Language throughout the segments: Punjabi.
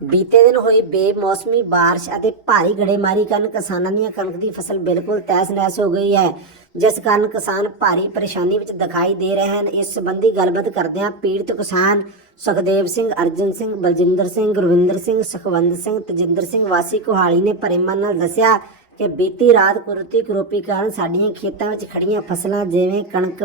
ਬੀਤੇ ਦਿਨ ਹੋਈ ਬੇਮੌਸਮੀ ਬਾਰਿਸ਼ ਅਤੇ ਭਾਰੀ ਗੜੇਮਾਰੀ ਕਾਰਨ ਕਿਸਾਨਾਂ ਦੀਆਂ ਕਣਕ ਦੀ ਫਸਲ ਬਿਲਕੁਲ ਤਹਿਸ-ਨਹਿਸ ਹੋ ਗਈ ਹੈ, ਜਿਸ ਕਾਰਨ ਕਿਸਾਨ ਭਾਰੀ ਪਰੇਸ਼ਾਨੀ ਵਿੱਚ ਦਿਖਾਈ ਦੇ ਰਹੇ ਹਨ। ਇਸ ਸੰਬੰਧੀ ਗੱਲਬਾਤ ਕਰਦਿਆਂ ਪੀੜਤ ਕਿਸਾਨ ਸੁਖਦੇਵ ਸਿੰਘ, ਅਰਜਨ ਸਿੰਘ, ਬਲਜਿੰਦਰ ਸਿੰਘ, ਗੁਰਵਿੰਦਰ ਸਿੰਘ, ਸੁਖਵੰਤ ਸਿੰਘ, ਤਜਿੰਦਰ ਸਿੰਘ ਵਾਸੀ ਕੋਹਾਲੀ ਨੇ ਭਰੇ ਮਨ ਨਾਲ ਦੱਸਿਆ ਕਿ ਬੀਤੀ ਰਾਤ ਕੁਦਰਤੀ ਕਰੋਪੀ ਕਾਰਨ ਸਾਡੀਆਂ ਖੇਤਾਂ ਵਿੱਚ ਖੜੀਆਂ ਫਸਲਾਂ ਜਿਵੇਂ ਕਣਕ,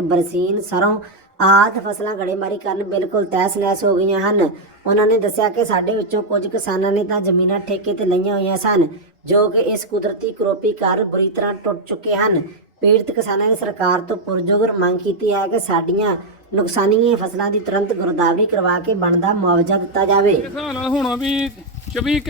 ਬਰਸੀਨ, ਸਰੋਂ ਆਦ ਫਸਲਾਂ ਗੜੇਮਾਰੀ ਕਾਰਨ ਬਿਲਕੁਲ ਤਹਿਸ-ਨਹਿਸ ਹੋ ਗਈਆਂ ਹਨ। ਉਹਨਾਂ ਨੇ ਦੱਸਿਆ ਕਿ ਸਾਡੇ ਵਿੱਚੋਂ ਕੁਝ ਕਿਸਾਨਾਂ ਨੇ ਤਾਂ ਜ਼ਮੀਨਾਂ ਠੇਕੇ ਤੇ ਲਈਆਂ ਹੋਈਆਂ ਸਨ, ਜੋ ਕਿ ਇਸ ਕੁਦਰਤੀ ਕਰੋਪੀ ਕਾਰਨ ਬੁਰੀ ਤਰ੍ਹਾਂ ਟੁੱਟ ਚੁੱਕੇ ਹਨ। ਪੀੜਤ ਕਿਸਾਨਾਂ ਨੇ ਸਰਕਾਰ ਤੋਂ ਪੁਰਜੋਗਰ ਮੰਗ ਕੀਤੀ ਹੈ ਕਿ ਸਾਡੀਆਂ ਨੁਕਸਾਨੀਆਂ ਫਸਲਾਂ ਦੀ ਤੁਰੰਤ ਗੁਰਦਾਵਰੀ ਕਰਵਾ ਕੇ ਬਣਦਾ ਮੁਆਵਜ਼ਾ ਦਿੱਤਾ ਜਾਵੇ। ਇਸ ਹਿਸਾਬ ਵੀ 24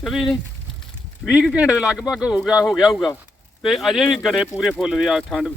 24 ਨਹੀਂ 20 ਘੰਟੇ ਦੇ ਲਗਭਗ ਹੋ ਗਿਆ ਹੋ ਗਿਆ ਹੋਊਗਾ। ਤੇ ਅਜੇ ਵੀ ਗੜੇ ਪੂਰੇ ਫੁੱਲ ਦੇ ਆ, ਠੰਡ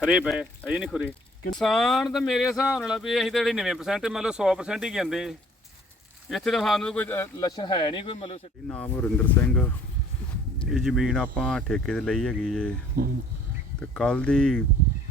ਠਰੇ ਪਏ, ਅਜੇ ਨਹੀਂ ਖੁਰੇ। ਕਿਸਾਨ ਤਾਂ ਮੇਰੇ ਹਿਸਾਬ ਨਾਲ ਵੀ ਅਸੀਂ ਤਾਂ ਜਿਹੜੀ 90% ਮਤਲਬ 100% ਹੀ ਕਹਿੰਦੇ। ਇੱਥੇ ਤਾਂ ਸਾਨੂੰ ਕੋਈ ਲੱਛਣ ਹੈ ਨਹੀਂ ਕੋਈ ਮਤਲਬ ਨਾਮ ਹਰਿੰਦਰ ਸਿੰਘ। ਇਹ ਜ਼ਮੀਨ ਆਪਾਂ ਠੇਕੇ ਤੇ ਲਈ ਹੈਗੀ ਜੇ। ਤੇ ਕੱਲ ਦੀ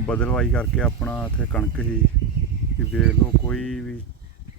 ਬਦਲਵਾਈ ਕਰਕੇ ਆਪਣਾ ਇੱਥੇ ਕਣਕ ਸੀ ਕਿ ਵੇਖ ਲਓ ਕੋਈ ਵੀ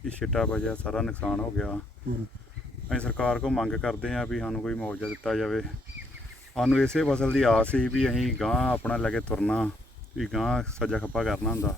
ਇਹ ਛਿੱਟਾ ਵਜਿਆ ਸਾਰਾ ਨੁਕਸਾਨ ਹੋ ਗਿਆ। ਅਸੀਂ ਸਰਕਾਰ ਕੋਲ ਮੰਗ ਕਰਦੇ ਹਾਂ ਵੀ ਸਾਨੂੰ ਕੋਈ ਮੁਆਵਜ਼ਾ ਦਿੱਤਾ ਜਾਵੇ। ਸਾਨੂੰ ਇਸੇ ਫਸਲ ਦੀ ਆਸ ਸੀ ਵੀ ਅਸੀਂ ਗਾਂ ਆਪਣਾ ਲੈ ਕੇ ਤੁਰਨਾ। ਵੀ ਗਾਂ ਸੱਜਾ ਖੱਪਾ ਕਰਨਾ ਹੁੰਦਾ।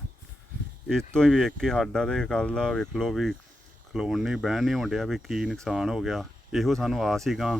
ਇਸ ਤੋਂ ਹੀ ਵੇਖ ਕੇ ਸਾਡਾ ਤੇ ਕੱਲ ਵੇਖ ਲਓ ਵੀ ਖਲੋਣ ਨਹੀਂ ਬਹਿਣ ਨਹੀਂ ਹੁੰਦਿਆ ਵੀ ਕੀ ਨੁਕਸਾਨ ਹੋ ਗਿਆ। ਇਹੋ ਸਾਨੂੰ ਆਸ ਹੀ ਗਾਂ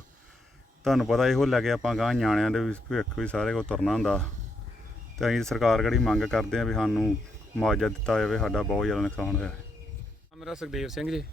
ਤੁਹਾਨੂੰ ਪਤਾ ਇਹੋ ਲੈ ਕੇ ਆਪਾਂ ਗਾਂ ਨਿਆਣਿਆਂ ਦੇ ਵੀ ਭਵਿੱਖ ਵੀ ਸਾਰੇ ਕੋ ਤੁਰਨਾ ਹੁੰਦਾ। ਤੇ ਅਸੀਂ ਸਰਕਾਰ ਕੜੀ ਮੰਗ ਕਰਦੇ ਹਾਂ ਵੀ ਸਾਨੂੰ ਮੁਆਵਜ਼ਾ ਦਿੱਤਾ ਜਾਵੇ ਸਾਡਾ ਬਹੁਤ ਜ਼ਿਆਦਾ ਨੁਕਸਾਨ ਹੋਇਆ। ਹੈ ਮੇਰਾ ਸੁਖਦੇਵ ਸਿੰਘ ਜੀ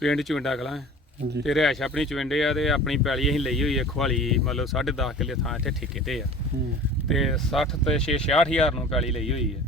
ਪਿੰਡ ਚੁੰਡਾ ਕਲਾਂ ਤੇ ਰਿਹਾਇਸ਼ ਆਪਣੀ ਚੁੰਡੇ ਆ ਤੇ ਆਪਣੀ ਪੈਲੀ ਅਸੀਂ ਲਈ ਹੋਈ ਹੈ ਖਵਾਲੀ ਮਤਲਬ 10.5 ਕਿੱਲੇ ਥਾਂ ਇੱਥੇ ਠੇਕੇ ਤੇ ਆ। ਤੇ 60 ਤੇ 6 ਹਜ਼ਾਰ ਨੂੰ ਪੈਲੀ ਲਈ ਹੋਈ ਹੈ।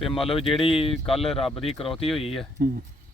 ਤੇ ਮਤਲਬ ਜਿਹੜੀ ਕੱਲ ਰੱਬ ਦੀ ਕਰੋਤੀ ਹੋਈ ਹੈ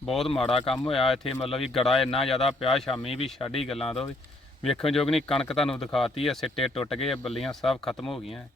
ਬਹੁਤ ਮਾੜਾ ਕੰਮ ਹੋਇਆ। ਇੱਥੇ ਮਤਲਬ ਵੀ ਗੜਾ ਇੰਨਾ ਜ਼ਿਆਦਾ ਪਿਆ ਸ਼ਾਮੀ ਵੀ ਛਾੜੀ ਗੱਲਾਂ ਤੋਂ। ਵੀ ਵੇਖਣ ਯੋਗ ਨਹੀਂ ਕਣਕ ਤੁਹਾਨੂੰ ਦਿਖਾਤੀ ਹੈ ਸਿੱਟੇ ਟੁੱਟ ਗਏ ਬੱਲੀਆਂ ਸਭ ਖਤਮ ਹੋ ਗਈਆਂ।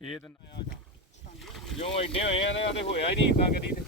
ਇਹ ਤਾਂ ਜੋ ਐਡੇ ਹੋਏ ਆ ਨੇ ਤੇ ਹੋਇਆ ਹੀ ਨਹੀਂ ਇਦਾਂ ਕਦੀ ਤੇ।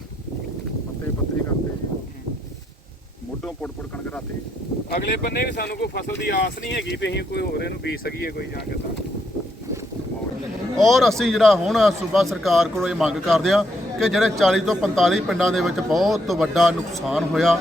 ਪੱਤੇ ਪੱਤੇ ਕਰਦੇ ਮੁੱਢੋਂ ਪੁੜ ਕਣਕ ਰਾਤੇ। ਅਗਲੇ ਬੰਨੇ ਵੀ ਸਾਨੂੰ ਕੋਈ ਫਸਲ ਦੀ ਆਸ ਨਹੀਂ ਹੈਗੀ ਵੀ ਅਸੀਂ ਕੋਈ ਹੋਰ ਇਹਨੂੰ ਬੀਜ ਸਕੀਏ ਕੋਈ ਜਾਂ ਕਿੱਦਾਂ। ਔਰ ਅਸੀਂ ਜਿਹੜਾ ਹੁਣ ਸੂਬਾ ਸਰਕਾਰ ਕੋਲੋਂ ਇਹ ਮੰਗ ਕਰਦੇ ਆ ਕਿ ਜਿਹੜੇ 40 ਤੋਂ 45 ਪਿੰਡਾਂ ਦੇ ਵਿੱਚ ਬਹੁਤ ਵੱਡਾ ਨੁਕਸਾਨ ਹੋਇਆ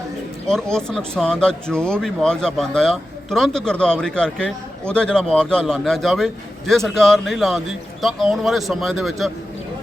ਔਰ ਉਸ ਨੁਕਸਾਨ ਦਾ ਜੋ ਵੀ ਮੁਆਵਜ਼ਾ ਬਣਦਾ ਆ ਤੁਰੰਤ ਗਿਰਦਾਵਰੀ ਕਰਕੇ ਉਹਦਾ ਜਿਹੜਾ ਮੁਆਵਜ਼ਾ ਐਲਾਨਿਆ ਜਾਵੇ। ਜੇ ਸਰਕਾਰ ਨਹੀਂ ਲਾਉਂਦੀ, ਤਾਂ ਆਉਣ ਵਾਲੇ ਸਮੇਂ ਦੇ ਵਿੱਚ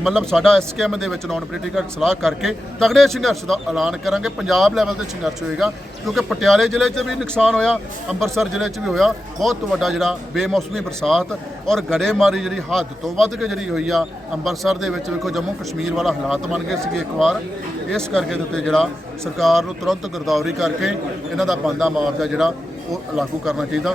ਮਤਲਬ ਸਾਡਾ ਐਸਕੇਐਮ ਦੇ ਵਿੱਚ ਨਾਨ ਪੋਲੀਟੀਕਲ ਸਲਾਹ ਕਰਕੇ ਤਗੜੇ ਸੰਘਰਸ਼ ਦਾ ਐਲਾਨ ਕਰਾਂਗੇ, ਪੰਜਾਬ ਲੈਵਲ ਤੇ ਸੰਘਰਸ਼ ਹੋਏਗਾ, ਕਿਉਂਕਿ ਪਟਿਆਲੇ ਜ਼ਿਲ੍ਹੇ 'ਚ ਵੀ ਨੁਕਸਾਨ ਹੋਇਆ, ਅੰਮ੍ਰਿਤਸਰ ਜ਼ਿਲ੍ਹੇ 'ਚ ਵੀ ਹੋਇਆ, ਬਹੁਤ ਵੱਡਾ ਜਿਹੜਾ ਬੇਮੌਸਮੀ ਬਰਸਾਤ ਔਰ ਗੜੇਮਾਰੀ ਜਿਹੜੀ ਹੱਦ ਤੋਂ ਵੱਧ ਕੇ ਜਿਹੜੀ ਹੋਈ ਆ, ਅੰਮ੍ਰਿਤਸਰ ਦੇ ਵਿੱਚ ਵੇਖੋ ਜੰਮੂ ਕਸ਼ਮੀਰ ਵਾਲਾ ਹਾਲਾਤ ਬਣ ਗਏ ਸੀਗੇ ਇੱਕ ਵਾਰ, ਇਸ ਕਰਕੇ ਦੇ ਉੱਤੇ ਜਿਹੜਾ ਸਰਕਾਰ ਨੂੰ ਤੁਰੰਤ ਗਿਰਦਾਵਰੀ ਕਰਕੇ ਇਹਨਾਂ ਦਾ ਬੰਦਾ ਮੁਆਵਜ਼ਾ ਜਿਹੜਾ ਉਹ ਲਾਗੂ ਕਰਨਾ ਚਾਹੀਦਾ।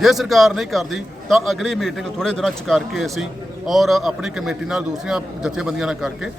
ਜੇ ਸਰਕਾਰ ਨਹੀਂ ਕਰਦੀ, ਤਾਂ ਅਗਲੀ ਮੀਟਿੰਗ ਥੋੜੇ ਦਿਨਾਂ ਚ ਕਰਕੇ ਅਸੀਂ ਔਰ ਆਪਣੀ ਕਮੇਟੀ ਨਾਲ ਦੂਸਰੀਆਂ ਜਥੇਬੰਦੀਆਂ ਨਾਲ ਕਰਕੇ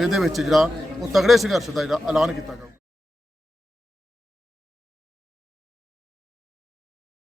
ਇਹਦੇ ਵਿੱਚ ਜਿਹੜਾ ਉਹ ਤਗੜੇ ਸੰਘਰਸ਼ ਦਾ ਜਿਹੜਾ ਐਲਾਨ ਕੀਤਾ ਜਾਊਗਾ।